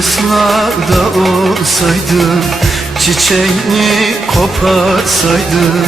sılada olsaydım Çiçeğini koparsaydım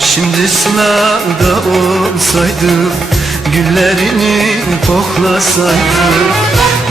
Şimdi sılada olsaydım Güllerini koklasaydım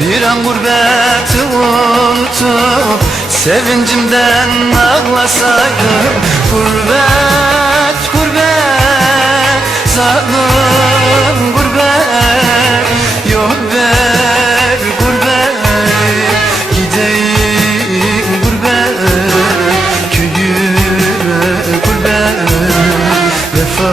Bir an gurbeti unutup Sevincimden ağlasaydım Gurbet, gurbet Zalim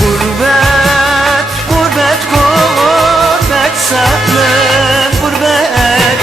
gurbet Gurbet, gurbet, Zalim gurbet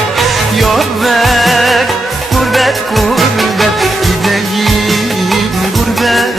Yol ver gurbet, gurbet. Gideyim gurbet.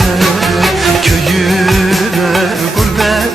Köyüme gurbet.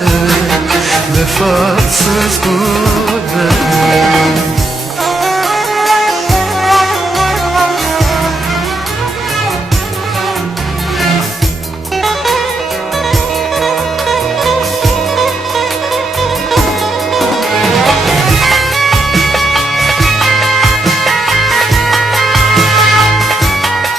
Vefasız gurbet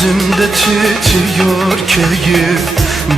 Gözümde tütüyor köyü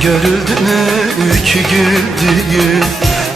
Görüldü mü iki güldüğü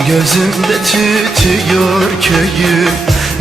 Gözümde tütüyor köyü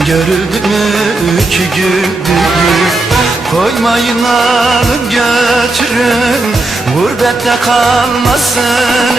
Görüldü mü iki güldüğü Koymayın alın götürün. Gurbette kalmasın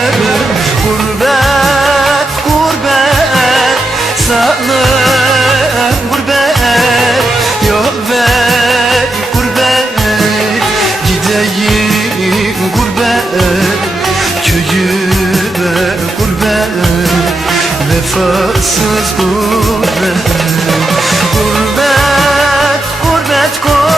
Vefasız gurbet